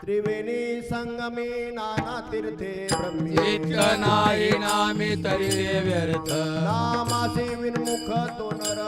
त्रिवेणी संगमे नाना तीर्थे नाही नामे तरी व्यर्थ। नामासे विन्मुख तो नर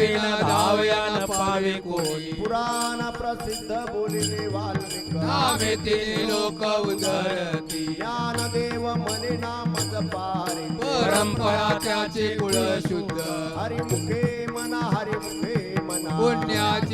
विन धावया न पावे कोणी पुराण प्रसिद्ध बोलिले वाल्मिक। नामे तिने लोक उदरती। ज्ञानदेव मने नाम जपारे परंपरा त्याचे कुळ शुद्ध। हरिमुखे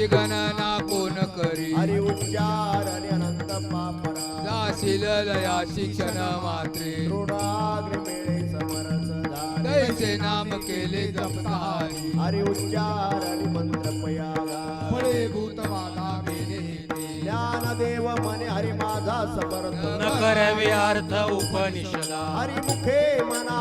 पुण्याची गणना कोण करी? हरि उच्चार हरि अनंत पापरा. जाशील दया शिक्षण मात्रे. तृणाग्नि मेळे समरस झाले दैसे नाम केले जपतारी. हरि उच्चार हरि मंत्र पयागा फळे भूतमाता मेले ते. ज्ञानदेव मने हरि माझा समर्थ न करवे अर्थ उपनिषदा. हरिमुखे मना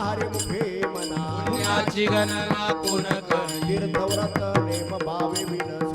हरिमुखे मना. पुण्याची गणना कोण करी? तीर्थव्रत नेम भावे विनसिद्धी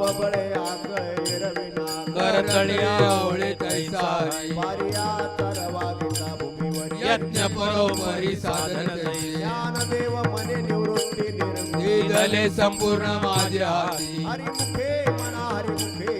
जगती भाव बळे आकळे रविना करतळी आवळे तैसारी पारिया तरवागिता भूमीवर यज्ञ परोपरी साधन ज्ञानदेव मने निवृत्ती निरंती दिले संपूर्ण माझ्या हाती हरिमुखे हरिमुखे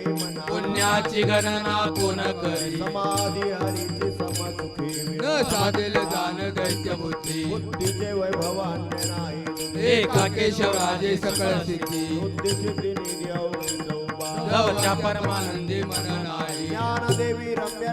पुण्याची गणना कोण करी? समाधी हरीची समसुखी न साधेल जाण दैत्य बुद्धी. बुद्धीचे वैभव अन्य नाही. एका केशवराजे सकळ सिद्धी. बुद्धी निधी परमानंदी मन नाही. ज्ञानदेवी रम्य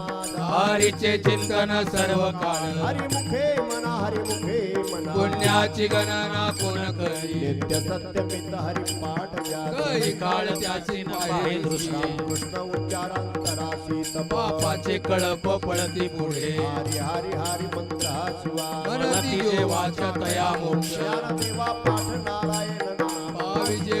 हरीचे चिंतन सर्व काळ हरिमुखे मना। पुण्याची गणना कोण करी? नित्य सत्य पित हरि पाठ काही काळ त्याची पाहे दृष्टी कृष्ण उच्चारांतरासी तपा पापाचे कळप पळती पुढे। हरि हरि हरि मंत्र हा शिवा मनती जो वाचतया मोक्ष। ज्ञानदेवा पाठ नारायण नाम।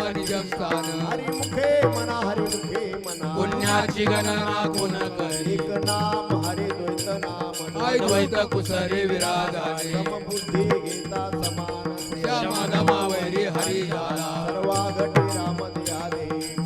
स्थान हरिमुखे मना हरिमुखे मना. पुण्याची गणना कोण करी एक नाम हरि द्वैत नाम. अद्वैत कुसरे विराजाने समबुद्धी गीता समान श्यामादमा वैरी हरी झाला सर्वा घटी राम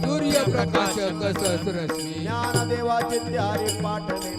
सूर्य प्रकाशक सहस्रश्मी ज्ञानदेवाचे हरि पाठने.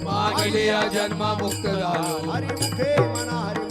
जन्मा मुक्त झालो. हरिमुखे मना हरिमुखे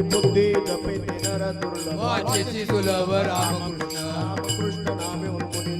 हरि बुद्धी जपे ते नर दुर्लभ. वाचेची सुलभ रामकृष्ण. रामकृष्ण नामे उन्मुनी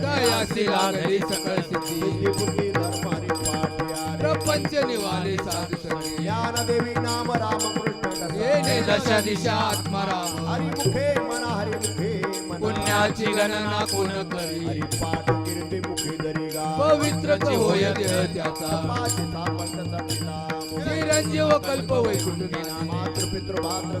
दयासी लागली सकळ सिद्धी. बुद्धी बुद्धी धर्म हरि पाठ्या प्रपंच निवाले साधू सगळे ज्ञानदेवी नाम रामकृष्ण येणे दशा. दशा आत्माराम हरिमुखे मना हरिमुखे मना. पुण्याची गणना कोण करी? हरि पाठ कीर्ती मुखी दरी गा पवित्र होय त्याचा. पाची सामंत सटिला चिरंजीव कल्प वैकुंठ मातृपितृ भाद्र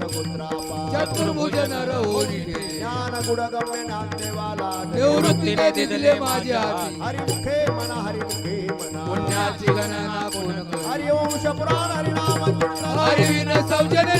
सगोत्रा चतुर्भुज नर होरी ज्ञान गुण गम्य नामदेवाला निवृत्तीने दिले माझ्या हाती. हरिमुखे मना हरिमुखे मना पुण्याची गणना कोण हरिवंश पुराण हरिनाम कीर्तन हरिविन सौजन्य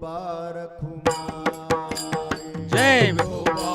ગોપાર કુમાર જય ગોપાલ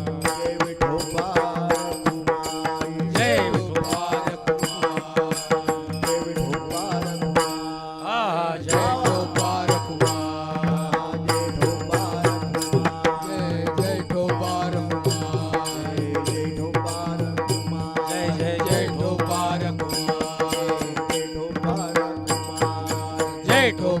Jacob.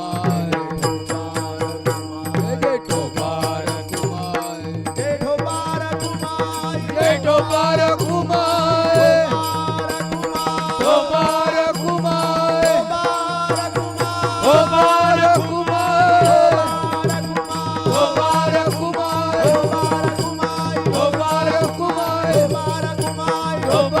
Oba!